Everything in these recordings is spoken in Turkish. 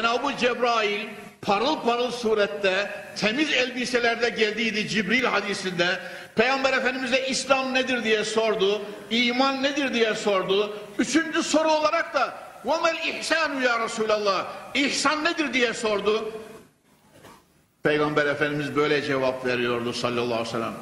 Cenab-ı Cebrail parıl parıl surette temiz elbiselerde geldiydi Cibril hadisinde. Peygamber Efendimiz'e İslam nedir diye sordu. iman nedir diye sordu. Üçüncü soru olarak da وَمَا ihsanu ya Resulallah İhsan nedir diye sordu. Peygamber Efendimiz böyle cevap veriyordu sallallahu aleyhi ve sellem.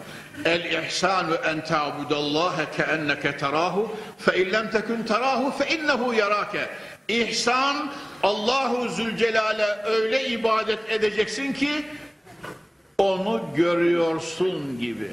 El ihsanu en ta'budallaha keenneke terahu fe in lem tekun terahu fe innehu yarake. İhsan Allahu Zülcelal'e öyle ibadet edeceksin ki onu görüyorsun gibi.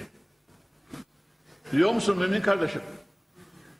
Biliyor musun mümin kardeşim?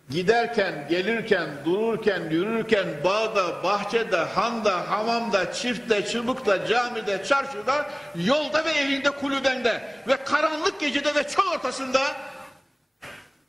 Giderken, gelirken, dururken, yürürken, bağda, bahçede, handa, hamamda, çiftte, çubukta, camide, çarşıda, yolda ve evinde, kulübende ve karanlık gecede ve çöl ortasında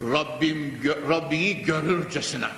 Rabbim, Rabbiyi görürcesine.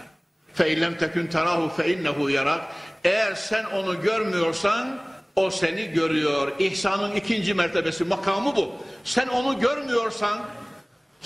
Feillem tekün terahu fe innehu yarak. Eğer sen onu görmüyorsan o seni görüyor. İhsanın ikinci mertebesi, makamı bu. Sen onu görmüyorsan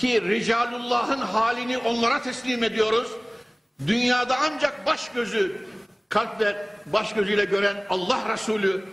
ki ricalullahın halini onlara teslim ediyoruz. Dünyada ancak baş gözü, kalp ve baş gözüyle gören Allah Resulü,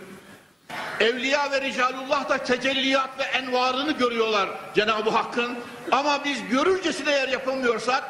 evliya ve ricalullah da tecelliyat ve envarını görüyorlar Cenab-ı Hakk'ın. Ama biz görürcesine eğer yapamıyorsak,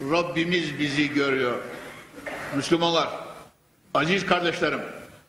Rabbimiz bizi görüyor. Müslümanlar, aziz kardeşlerim,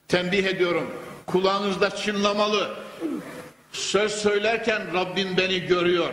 tembih ediyorum, kulağınızda çınlamalı. Söz söylerken Rabbim beni görüyor.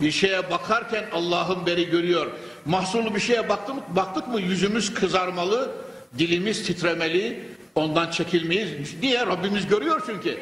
Bir şeye bakarken Allah'ım beni görüyor. Mahzunlu bir şeye baktık, baktık mı yüzümüz kızarmalı, dilimiz titremeli, ondan çekilmeyiz diye Rabbimiz görüyor çünkü.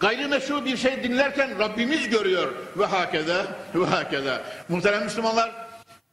Gayrimeşru bir şey dinlerken Rabbimiz görüyor ve hakeza ve hakeza. Muhterem Müslümanlar,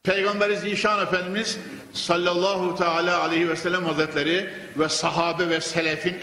Peygamberi Zişan Efendimiz sallallahu teala aleyhi ve sellem hazretleri ve sahabe ve selefin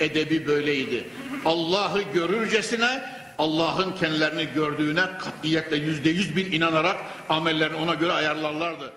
edebi böyleydi. Allah'ı görürcesine Allah'ın kendilerini gördüğüne katiyetle yüzde yüz bin inanarak amellerini ona göre ayarlarlardı.